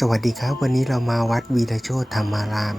สวัสดีครับ วันนี้เรามาวัดวีรโชตธรรมาราม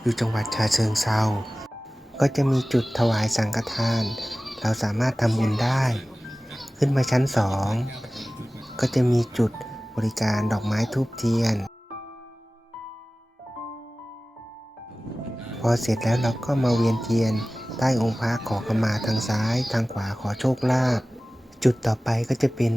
อยู่จังหวัดชาเชิงเซาก็จะมีจุดถวายสังฆทาน เราสามารถทำบุญได้ ขึ้นมาชั้นสองก็จะมีจุดบริการดอกไม้ทูบเทียน พอเสร็จแล้วเราก็มาเวียนเทียน ใต้องค์พระขอขมาทางซ้าย ทางขวาขอโชคลาภจุดต่อไปก็จะเป็น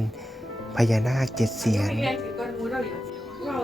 พญานาคเจ็ดเสียน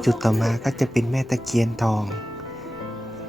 จุดต่อมาก็จะเป็นแม่ตะเคียนทอง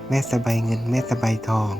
แม่สบายเงินแม่สบายทอง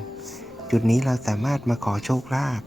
จุดนี้เราสามารถมาขอโชคลาภ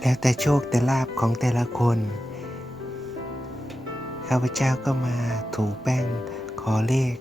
แล้วแต่โชคแต่ลาภของแต่ละคนข้าพเจ้าก็มาถูแป้งขอเลข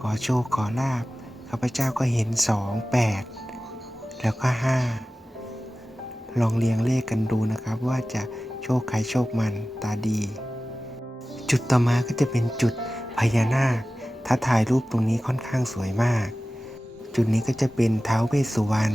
ขอโชคขอลาภข้าพเจ้าก็เห็นสองแปดแล้วก็ห้าลองเรียงเลขกันดูนะครับว่าจะโชคใครโชคมันตาดี จุดต่อมาก็จะเป็นจุดพญานาคถ้าถ่ายรูปตรงนี้ค่อนข้างสวยมาก จุดนี้ก็จะเป็นเท้าเวสสุวรรณ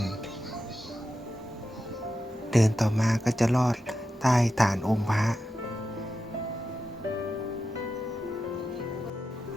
เดินต่อมาก็จะลอดใต้ฐานองค์พระ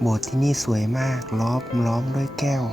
โบสถ์ที่นี่สวยมากล้อมล้อมด้วยแก้ว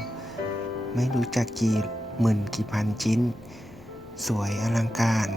ไม่รู้จักกี่หมื่นกี่พันชิ้น สวยอลังการ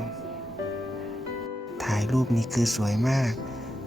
ถ่ายรูปนี้คือสวยมาก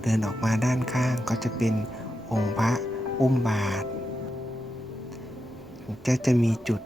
เดินออกมาด้านข้างก็จะเป็นองค์พระอุ้มบาทจะจะมีจุด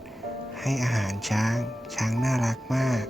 ให้อาหารช้าง ช้างน่ารักมาก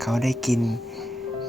เขาได้กิน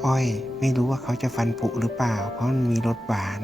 อ้อย ไม่รู้ว่าเขาจะฟันผุหรือเปล่า เพราะมันมีรสหวาน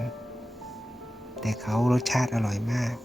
แต่เขารสชาติอร่อยมาก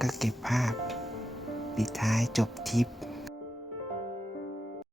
ก็เก็บภาพ ปิดท้ายจบทริป